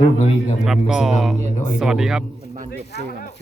ทุกคนกับครับก็สวัสดีครับ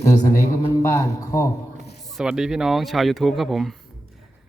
เธอเสนอก็มันบ้านข้อสวัสดีพี่น้องชาว YouTube ครับผม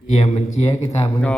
เยี่ยมมันเจี๊ยกีตาร์มันก็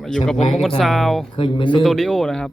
มาอยู่กับผมมงคลซาวเคยมันสตูดิโอนะครับ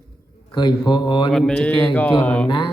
เคยโพออนวันนี้จะแกงก็ จวดหน้า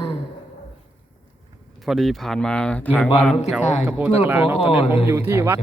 พอดีผ่านมาอยู่ทางบ้าบ้านนลูกแถวกีตาร์กระโพตะกลาเนาะตอนนี้ผมอยู่ที่วัดจ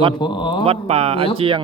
ววัดโพออนวัดป่าอาเจียง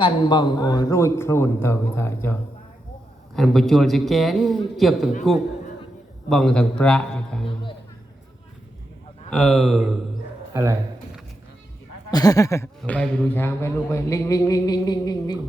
กันบังโอ้รุ่ยโครนต่อกีตาร์จอ อันประจวดจะแกนี่เจียบถึงกุกบังถึงพระนะครับเออ อะไรเอาไปไปดูช้างไปลูกไปลิงวิ่งวิ่งวิ่งวิ่งวิ่งวิ่ง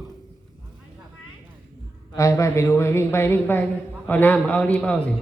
ไปไปไปดูไปวิ่งไปวิ่งไปเอาน้ำเอารีบเอาสิ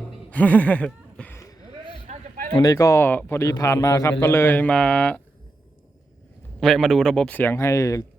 วันนี้ก็พอดีผ่านมาครับก็เลยมาแวะมาดูระบบเสียงให้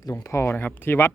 หลวงพ่อนะครับ ที่วัด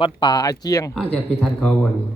วัดป่าอาเจียงอาจจะไปทันเขาวันนี้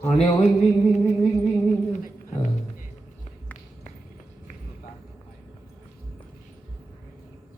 เอาเร็ววิ่งวิ่งวิ่งวิ่งวิ่งวิ่งวิ่งเออ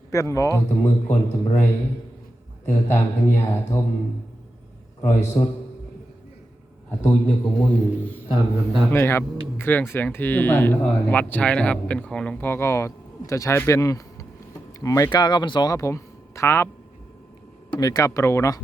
เตือนบอเอาแตมือกลตำไรเตอตามพญาทมกรอยสุดอาตุยเนี่ยก็มุ่นตามลำดับนี่ครับ เครื่องเสียงที่เครื่องบ้านละอ่อนเลยวัดใช้นะครับ เป็นของหลวงพ่อก็จะใช้เป็นไมก้า9,200ครับผมทาร์ปเมกาโปรเนาะ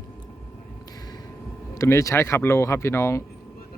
ตัวนี้ใช้ขับโลครับพี่น้อง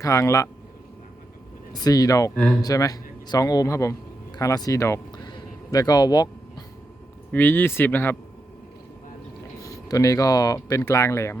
ข้างละ4ดอกอ่าใช่ไหมสองโอห์มครับผมข้างละ4ดอก แล้วก็วอ k V20 นะครับ ตัวนี้ก็เป็นกลางแหลม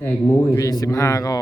แอกมุ้ย V15 ก็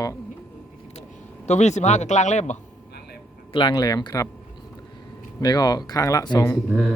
ตัว V15 กับกลางเล่มเหรอกลางแหลมครับนี่ก็ข้างละสองสิบห้า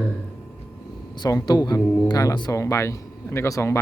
สองตู้ครับโอ้โหข้างละสองใบ อันนี้ก็สองใบ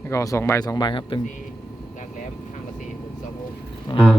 นี่ก็สองใบสองใบครับเป็น กลางแหลมข้างละสี่ส องโอห์มอ่า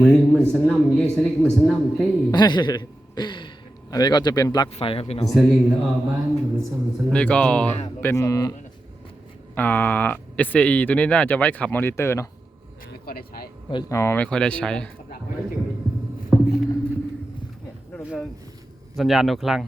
มือมันสนั่มเรียกสลิกมันสนั่มเต้อันนี้ก็จะเป็นปลั๊กไฟครับพี่น้องสลิงแล้วออกบ้านมันสนั่มสนั่มนี่ก็เป็นอ่า SAE ตัวนี้น่าจะไว้ขับมอนิเตอร์เนาะไม่ค่อยได้ใช้ไว้อ๋อไม่ค่อยได้ใช้สำหรับไม่จืดเนี่ยนู่นเงินสัญญาณโนคลัง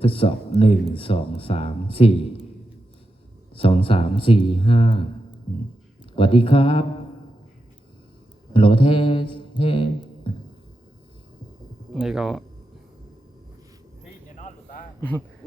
ทดสอบหนึ่งสองสามสี่สองสามสี่ห้าอืมส วัสดีครับฮัลโหลเทสเทสนี่ก็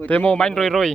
เตโมไมน์รอย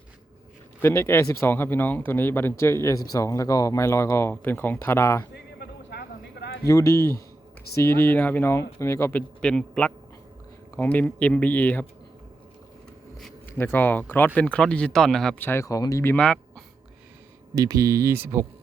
ๆ เป็น XA12 ครับพี่น้อง ตัวนี้ b a r เ n นเจอร์ XA12 แล้วก็ไมลอยก็เป็นของทาดา UD CD นะครับพี่น้อง ตัวนี้ก็เป็นเป็นปลั๊กของ MBA ครับ แล้วก็ครอสเป็นครอสดิจิตอลนะครับ ใช้ของ DB Mark DP 26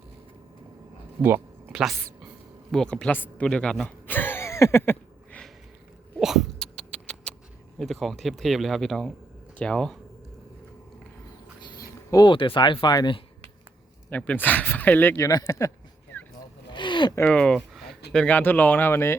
บวก plus บวกกับ plus ตัวเดียวกันเนาะโอ้มีแต่ของเทพๆเลยครับพี่น้องแจ๋วโอ้แต่สายไฟนี่ ยังเป็นสายไฟเล็กอยู่นะเออเป็นการทดลองนะครับวันนี้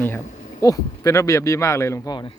นี่ครับโอ้เป็นระเบียบดีมากเลยหลวงพ่อเนี่ย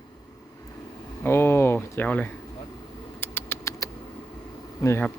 โอ้แจ๋วเลย นี่ครับ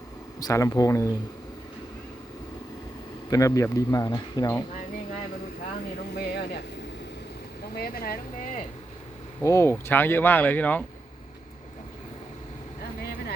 สายลำโพงนี่ เป็นระเบียบดีมากนะพี่น้องไงนี่ไงมาดูช้างนี่น้องเมย์อะเนี่ยน้องเมย์ไปไหนน้องเมย์โอ้ช้างเยอะมากเลยพี่น้องน้องเมย์ไปไหน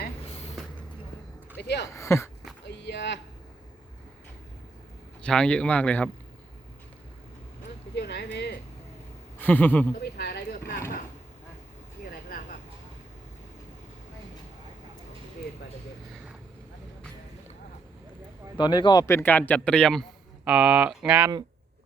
ไปเที่ยวไอ้ยาช้างเยอะมากเลยครับไปเที่ยวไหนเมย์ต้องไปถ่ายอะไรด้วยข้างล่างเปล่าฮะมีอะไรข้างล่างเปล่าเทศไปตะเกียบ ตอนนี้ก็เป็นการจัดเตรียมเอ่องาน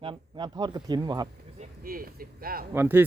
งานงานทอดกระถินบ่ครับที่สิบเก้าวันที่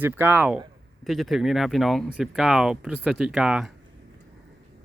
19 ที่จะถึงนี้นะครับพี่น้อง 19 พฤศจิกา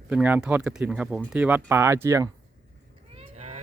เป็นงานทอดกระถินครับผมที่วัดป่าอาเจียงช้าง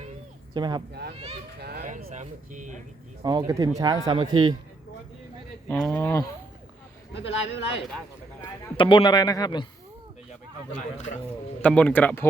ใช่ไหมครับช้างกับติดช้างสามัคคีวิถีอ๋อกระถินช้างสามัคคีอ๋อไม่เป็นไรไม่เป็นไรตำบลอะไรนะครับนี่ตำบลกระโพ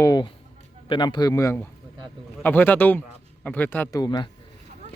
เป็นอำเภอเมืองบ่ อำเภอท่าตูมอำเภอท่าตูมนะ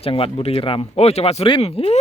จังหวัดบุรีรัมย์ โอ้ย จังหวัดสุรินทร์ฮิ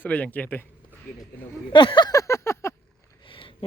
แสดงอย่างเกตเลย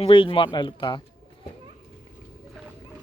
วิ่งหมดเลยลูกตา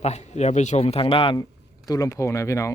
ไป เดี๋ยวไปชมทางด้านตู้ลำโพงหน่อยพี่น้อง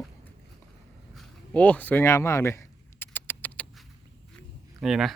โอ้ สวยงามมากเลย นี่นะ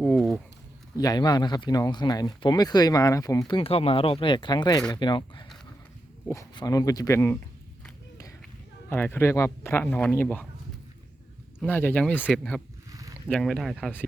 อู้ ใหญ่มากนะครับ พี่น้องข้างในนี่ผมไม่เคยมานะ ผมเพิ่งเข้ามารอบแรกครั้งแรกเลยพี่น้องโอ้ฝั่งนู้นก็จะเป็น อะไรเขาเรียกว่าพระนอนนี่บอกน่าจะยังไม่เสร็จครับ ยังไม่ได้ทาสี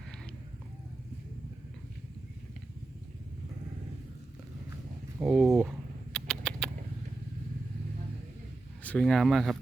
โอ้สวยงามมากครับ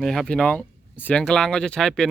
นี่ครับพี่น้อง เสียงกลางก็จะใช้เป็น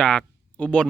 จากอุบล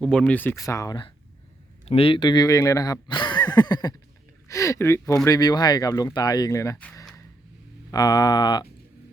อุบลมิวสิกซาวนะอันนี้รีวิวเองเลยนะครับ ผมรีวิวให้กับหลวงตาเองเลยนะ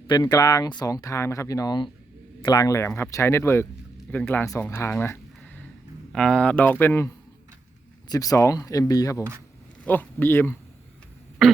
เป็นกลางสองทางนะครับพี่น้องกลางแหลมครับใช้เน็ตเวิร์กเป็นกลางสองทางนะอดอกเป็น 12 MB ครับผม โอ้ BM อ่า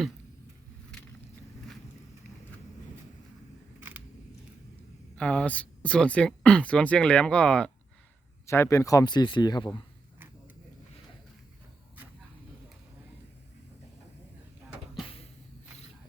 ส่วนเสียงส่วนเสียงแหลมก็ใช้เป็นคอม CC ครับผม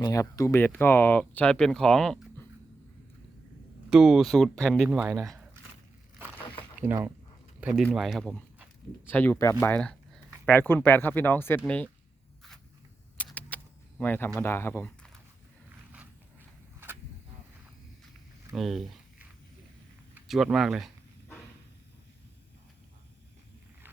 นี่ครับตู้เบสก็ใช้เป็นของตู้สูตรแผ่นดินไหวนะพี่น้องแผ่นดินไหวครับผม ใช้อยู่แปดใบนะแปดคูณแปดครับพี่น้องเซตนี้ ไม่ธรรมดาครับผม นี่จวดมากเลย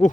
อู้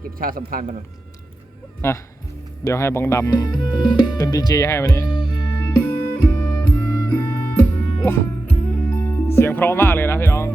เก็บชาสัมพันธ์มันอะ เดี๋ยวให้บองดำเป็นดีเจให้วันนี้โอ้ เสียงเพราะมากเลยนะพี่น้อง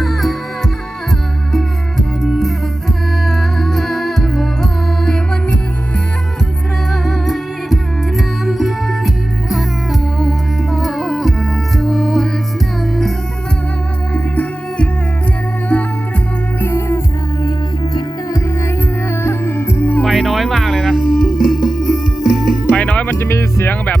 มันจะมีเสียงแบบ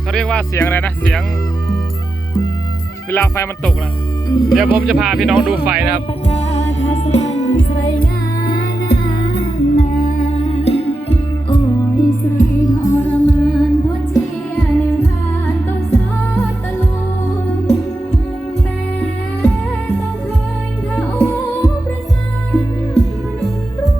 เขาเรียกว่าเสียงอะไรนะ เสียง เวลาไฟมันตกนะเดี๋ยวผมจะพาพี่น้องดูไฟนะครับ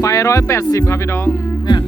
ไฟร้อยแปดสิบครับพี่น้อง เนี่ย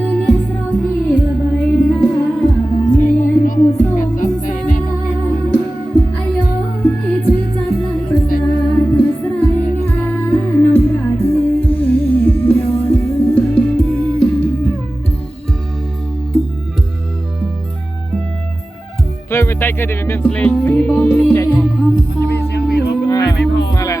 เพลิงเป็นไตเคยได้เป็นสลิงไม่บอกมีความฝันไม่พอนั่นแหละ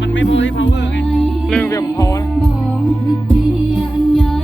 มันไม่พอที่ power ไงเพลิงเวียมพอนะ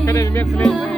ก็ได้เป็นเมียนสลิงใจลำ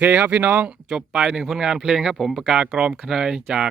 เคครับพี่น้องจบไปหนึ่งผลงานเพลงครับผมประกากรอมคเนยจาก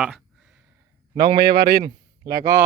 าน้องเมวาริน แล้วก็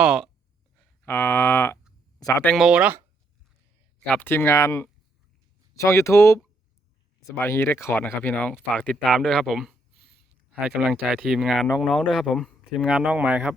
าสาวแตงโมเนาะกับทีมงานช่อง YouTube สบายฮีเรคคอร์ดนะครับพี่น้องฝากติดตามด้วยครับผม ให้กำลังใจทีมงานน้องๆด้วยครับผม ทีมงานน้องใหม่ครับ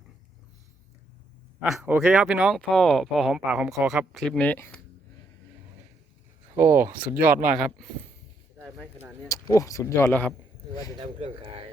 อะโอเคครับพี่น้องพ่อพ่อหอมปากหอมคอครับคลิปนี้ โอ้ สุดยอดมากครับ ได้ไหมขนาดเนี้ยโอ้สุดยอดแล้วครับคือว่าจะทำเครื่องขาย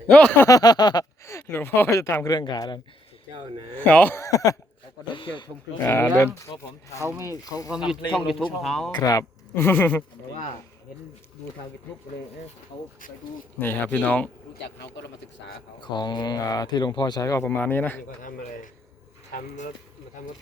หลวงพ่อจะทำเครื่องขายแล้วเจ้านะเหรอเขาก็เดินเที่ยวชมเครื่องอ่าขายเดินเขาไม่เขาเขามีช่องยูทูบเขาครับแต่ว่าเห็นดูทางยูทูบเลยเอ๊ะเขาไปดูนี่ครับพี่น้องรู้จักเขาก็เรามาศึกษาเขาของอาที่หลวงพ่อใช้ก็ประมาณนี้นะนี่ก็ทำอะไรทำรถมาทำรถ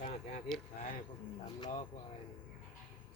กลางอาทิตย์ขายพวกทำล้อพวกอะไร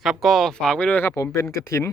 ครับก็ฝากไว้ด้วยครับผมเป็นกระถินก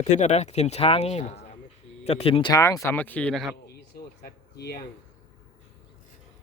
ระถินอะไรนะกระถินช้างนี่สามัคคีกระถินช้างสามัคคีนะครับ ผีโซดสัตว์เจียง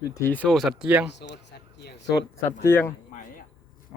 วิธีโซ่สัตว์เจียง โซดสัตว์เจียงโซ่สัตว์เจียง ไหมอะ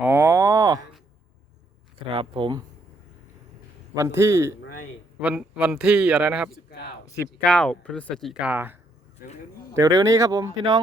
อ๋อ ครับผม วันที่ไรวันวันที่อะไรนะครับเก้าสิบเก้าพฤศจิกาเร็วๆนี้ครับผมพี่น้อง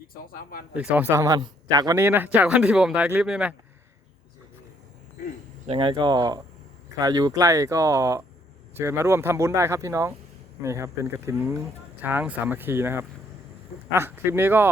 อีกสองสามวันอีกสองสามวัน จากวันนี้นะ จากวันที่ผมถ่ายคลิปนี้นะ ยังไงก็ ใครอยู่ใกล้ก็เชิญมาร่วมทำบุญได้ครับพี่น้องนี่ครับเป็นกระถินช้างสามัคคีนะครับอะคลิปนี้ก็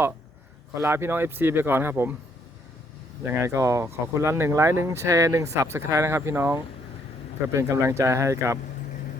ขอลาพี่น้อง FC ไปก่อนครับผมยังไงก็ขอคุณละหนึ่งไลค์หนึ่งแชร์หนึ่งสับสไครต์นะครับพี่น้องเพื่อเป็นกำลังใจให้กับ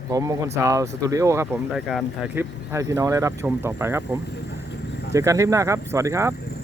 ผมมงคลสาวสตูดิโอครับผมในการถ่ายคลิปให้พี่น้องได้รับชมต่อไปครับผม เจอกันคลิปหน้าครับ สวัสดีครับ